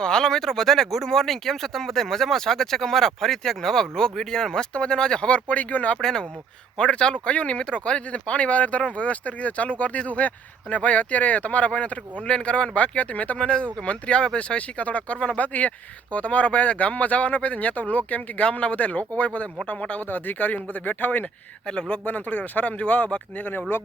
તો હાલો મિત્રો, બધાને ગુડ મોર્નિંગ કેમ છો તમે બધા મજામાં? સ્વાગત છે કે મારા ફરીથી એક નવા વ્લોગ વીડિયો મસ્ત મજાનો આજે ખબર પડી ગયો ને આપણે એને મોટર ચાલુ કર્યું નહીં મિત્રો, કરી દીધું પાણી વાળા ધોરણ વ્યવસ્થિત રીતે ચાલુ કરી દીધું છે. અને ભાઈ, અત્યારે તમારા ભાઈને થોડીક ઓનલાઈન કરવાની બાકી હતી. મેં તમને નહીં કે મંત્રી આવે પછી સહી સિક્કા થોડા કરવાના બાકી છે. તો તમારા ભાઈ આજે ગામમાં જવાનું પછી ત્યાં તો લોક કેમ કે ગામના બધા લોકો હોય, બધા મોટા મોટા બધા અધિકારીઓ બધા બેઠા હોય ને, એટલે વ્લોગ બનાવ થોડી શરમ જેવું આવે. બાકી નહીં વ્લોગ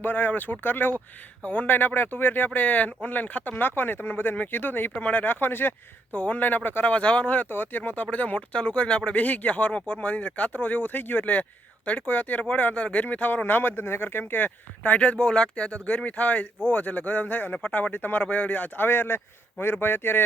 બનાવી આપણે શૂટ કરી લેવું. ઓનલાઈન આપણે તુવેરની આપણે ઓનલાઈન ખાતમ નાખવાની. તમને બધાને મેં કીધું ને એ પ્રમાણે રાખવાની છે. તો ઓનલાઈન આપણે કરાવવા જવાનું હોય તો અત્યારમાં તો આપણે જો મોટર ચાલુ કરીને આપણે બેસી ગયા હવારમાં પોરમાં અંદર કાતરો જેવું થઈ ગયું એટલે તડકો અત્યારે પડે, અને ગરમી થવાનું નામ જ નથી. નકર કેમ કે ટાઈટ જ બહુ લાગતી હતી ગરમી થાય, બહુ જ એટલે ગરમ થાય, અને ફટાફટી તમારા ભાઈ આવે એટલે મયુરભાઈ અત્યારે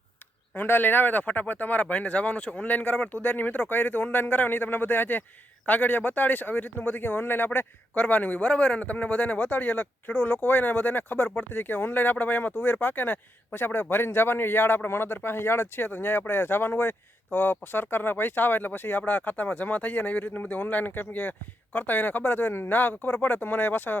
ઊંડા લઈને આવે તો ફટાફટ તમારા ભાઈને જવાનું છે. ઓનલાઈન કરવા તુદેરની મિત્રો કઈ રીતે ઓનલાઈન કરાવે એ તમને બધા આજે કાગળિયા બતાડીશ. આવી રીતનું બધું કે ઓનલાઈન આપણે કરવાની હોય. બરાબર? અને તમને બધાને બતાડીએ. એટલે ખેડૂત લોકો હોય ને બધાને ખબર પડતી છે કે ઓનલાઈન આપણે ભાઈ એમાં તુવેર પાકે ને પછી આપણે ભરીને જવાની હોય. યાર્ડ આપણે મણાદર પાસે યાડ જ છે તો ત્યાં આપણે જવાનું હોય. તો સરકારના પૈસા આવે એટલે પછી આપણા ખાતામાં જમા થઈ જાય ને એવી રીતની બધી ઓનલાઈન કેમ કે કરતા હોય એને ખબર જ હોય. ને ના ખબર પડે તો મને પાછા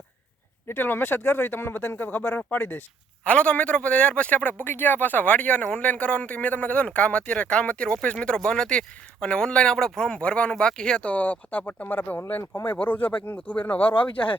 ડિટેલમાં મેસેજ કરજો. એ તમને બધાને ખબર પાડી દઈશ. હાલો તો મિત્રો ત્યાર પછી આપણે પૂકી ગયા પાછા વાડીયા અને ઓનલાઈન કરવાનું તો મેં તમને કીધું ને, કામ અત્યારે કામ અત્યારે ઓફિસ મિત્રો બંધ હતી અને ઓનલાઈન આપણે ફોર્મ ભરવાનું બાકી છે. તો ફટાફટ તમારે ભાઈ ઓનલાઈન ફોર્મ ભરવું જોઈએ. ભાઈ તુવેરનો વારો આવી જાય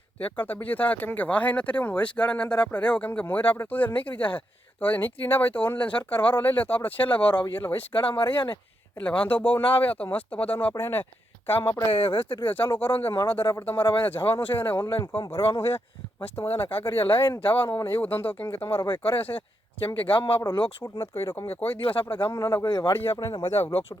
તો એક કરતાં બીજી થાય, કેમ કે વાહે નથી રહેવું. વયસ ગાળાની અંદર આપણે રહેવું, કેમ કે મોર આપણે તુવેર નીકળી જાય તો નીકળી ના હોય તો ઓનલાઈન સરકાર વારો લઈ લે, તો આપણે છેલ્લા વારો આવીએ એટલે વયસ ગાળામાં રહીએ ને, એટલે વાંધો બહુ ના આવે. તો મસ્ત મજાનું આપણે એને કામ આપણે વ્યવસ્થિત રીતે ચાલુ કરવાનું છે. માણાદર આપણે તમારા ભાઈને જવાનું છે અને ઓનલાઈન ફોર્મ ભરવાનું છે. મસ્ત મજાના કાગળિયા લઈને જવાનું અને એવું ધંધો કેમ કે તમારો ભાઈ કરે છે. કેમ કે ગામમાં આપણો લોક શૂટ નથી કર્યો. કેમ કે કોઈ દિવસ આપણે ગામમાં નાના કોઈ વાડીએ આપણે મજા આવે લોક શૂટ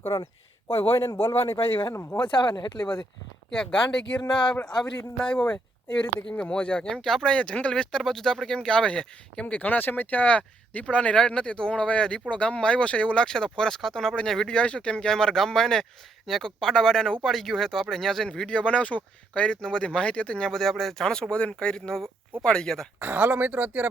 કરવાની. કોઈ હોય ને બોલવાની ભાઈ મોજ આવે ને એટલી બધી. કે ગાંડી ગીરના આવી રીતના આવ્યો હોય. એવી રીતે કેમ કે મોજ આવે. કેમ કે આપણે અહીંયા જંગલ વિસ્તાર બાજુ આપણે કેમ કે આવે છે. કેમ કે ઘણા સમયથી આ દીપડાની રાઈડ નથી તો હું હવે દીપડો ગામમાં આવ્યો છે એવું લાગશે તો ફોરેસ્ટ ખાતાનો આપણે અહીંયા વીડિયો આવીશું. કેમ કે અમારા ગામમાં એને ત્યાં કોઈક પાડા વાડાને ઉપાડી ગયું છે તો આપણે ત્યાં જઈને વીડિયો બનાવશું. કઈ રીતનું બધી માહિતી હતી ત્યાં બધી આપણે જાણશું બધું કઈ રીતનું ઉપાડી ગયા હતા. હાલો મિત્રો, અત્યારે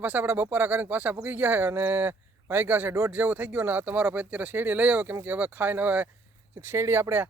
પાછા આપણે બપોરા કરીને પાછા પૂકી ગયા છે અને વાગ્યા છે દોઢ જેવું થઈ ગયું ને તમારો ભાઈ અત્યારે શેરડી લઈ આવ્યો. કેમ કે હવે ખાઈને હવે શેરડી આપણે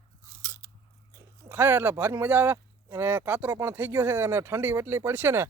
ખાય એટલે ભારી મજા આવે. અને કાતરો પણ થઈ ગયો છે અને ઠંડી એટલી પડશે ને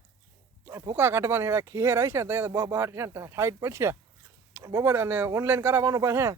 ફૂકા કાઢવાની ખીહેર આવી છે તો બહુ બહાર છે ને ટાઈટ પડશે. બરોબર, અને ઓનલાઈન કરાવવાનું પણ હે.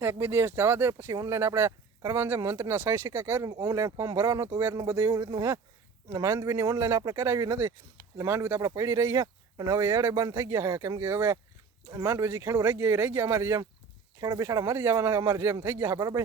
એક બે દિવસ જવા દે, પછી ઓનલાઈન આપણે કરવાનું છે, મંત્રીના સહી સિક્કા કરી ઓનલાઈન ફોર્મ ભરવાનું હતું, વેરનું બધું એવું રીતનું હે. અને માંડવીની ઓનલાઈન આપણે કરાવી નથી, એટલે માંડવી તો આપણે પડી રહી છે અને હવે એડે બંધ થઈ ગયા છે કેમ કે હવે માંડવી જે ખેડૂત રહી ગયા, એ રહી ગયા અમારી જેમ. ખેડૂત બિસાડા મરી જવાના અમારી જેમ થઈ ગયા બરાબર?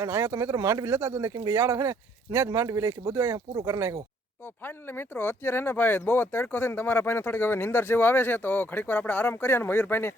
અને અહીંયા તો મિત્રો માંડવી લેતા જ કેમ કે યાળ છે ને, ત્યાં જ માંડવી લઈ બધું અહીંયા પૂરું કરી નાખ્યું. તો ફાઇનલી મિત્રો અત્યારે ને ભાઈ, બહુ જ તડકો થઈને તમારા ભાઈને થોડીક હવે નિંદર જેવું આવે છે, તો ઘડીક વાર આપણે આરામ કરીએ અને મયુરભાઈને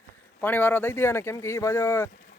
પાણી વારવા દઈ દઈએ અને કેમ કે એ બાજુ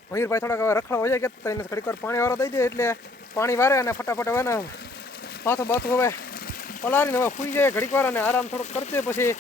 મયુરભાઈ થોડાક હવે રખડા હોય તો એને ઘડીક વાર પાણી વારવા દઈ દે એટલે પાણી વારે અને ફટાફટ હવે ને માથું બાથું હવે પલારીને હવે સુઈ જાય ઘડીક વાર અને આરામ થોડોક કરશે પછી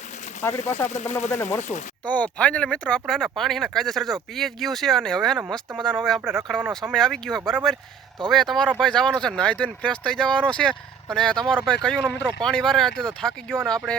આગળ પાછા આપણે તમને બધાને મળશું. તો ફાઇનલી મિત્રો, આપણે એને પાણી હે ને કાયદેસર જો જ ગયું છે અને હવે એને મસ્ત મજાનો હવે આપણે રખડવાનો સમય આવી ગયો હોય બરાબર? તો હવે તમારો ભાઈ જવાનો છે, નાહી ધોઈને ફ્રેશ થઈ જવાનો છે. અને તમારો ભાઈ કહ્યું મિત્રો, પાણી વારે આજે તો થાકી ગયો અને આપણે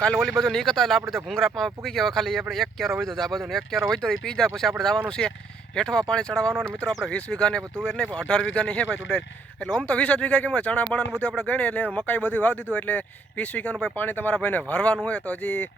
કાલે ઓલી બધું નીકળતા એટલે આપણે તો ભૂંગરામાં પૂકી ગયા ખાલી આપણે એક ક્યારો હોય તો આ બધું એક ક્યારો હોય તો એ પી જાય પછી આપણે જવાનું છે. હેઠવા પાણી ચડાવવાનું અને મિત્રો આપણે વીસ વીઘાને તુવેર નહીં, પણ અઢાર વીઘાની છે ભાઈ તુડેર એટલે આમ તો વીસ જ વીઘા કેમ ચણા, બણાને બધું આપણે ગણીએ, એટલે મકાઈ બધું વાવી દીધું, એટલે વીસ વીઘાનું ભાઈ પાણી તમારા ભાઈને ભરવાનું હોય તો હજી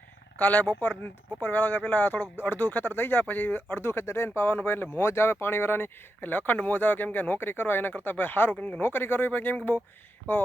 કાલે બપોર બપોર વેળા પહેલાં થોડુંક અડધું ખેતર થઈ જાય, પછી અડધું ખેતર રહીને પાવાનું ભાઈ, એટલે મોજ આવે પાણી વેરાની. એટલે અખંડ મોજ આવે કેમ કે નોકરી કરવા એના કરતાં ભાઈ સારું, કેમ કે નોકરી કરવી ભાઈ કેમ કે બહુ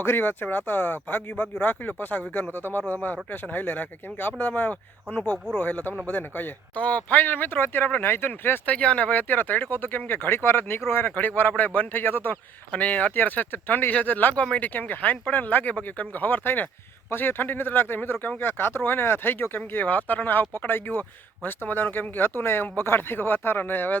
અઘરી વાત છે. આ તો ભાગ્યું ભાગ્યું રાખી લો પસાક વીઘાનું, તો તમારું તમારે રોટેશન હાઈલે રાખે. કેમ કે આપણે તમે અનુભવ પૂરો એટલે તમને બધાને કહીએ. તો ફાઇનલ મિત્રો, અત્યારે આપણે નાહી ફ્રેશ થઈ ગયા અને ભાઈ અત્યારે તડકો તો કેમ કે ઘડીક વાર જ નીકળો હોય ને, ઘડીક વાર આપણે બંધ થઈ જતો હતો. અને અત્યારે છે ઠંડી છે જે લાગવા માંડી, કેમ કે હાઈન પડે ને લાગે બાકી, કેમ કે હવાર થઈને પછી ઠંડી નથી લાગતી. મિત્રો, કેમ કે કાતરો હોય ને થઈ ગયો, કેમ કે વાતાવરણ આવ પકડાઈ ગયું મસ્ત મજાનું કેમ કે હતું ને એમ બગાડ થઈ ગયું વાતાવરણ. હવે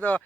તો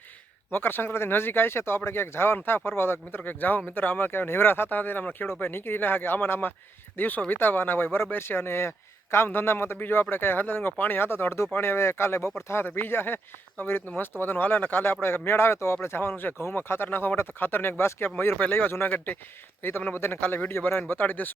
મકર સંક્રાંતિ નજીક આવી છે, તો આપણે ક્યાંક જવાનું થાય ફરવા. તો મિત્રો ક્યાંક જાઓ મિત્રો આમાં ક્યાંય નેવરા થતા નથી આમાં ખેડૂત ભાઈ નીકળી ના કે આમાં આમાં દિવસો વિતાવવાના હોય, બરાબર છે. અને કામ ધંધામાં તો બીજું આપણે કંઈ હદ પાણી હતા. તો અડધું પાણી હવે કાલે બપોર થાય તો પી જાય આવી રીતનું મસ્ત મજાનું હાલે. અને કાલે આપણે મેળ આવે તો આપણે જવાનું છે ઘઉંમાં ખાતર નાખવા માટે. તો ખાતરની એક બાસ્કી આપણે મયુરભાઈ લેવા જુનાગઢથી. એ તમને બધાને કાલે વીડિયો બનાવીને બતાડી દઈશું.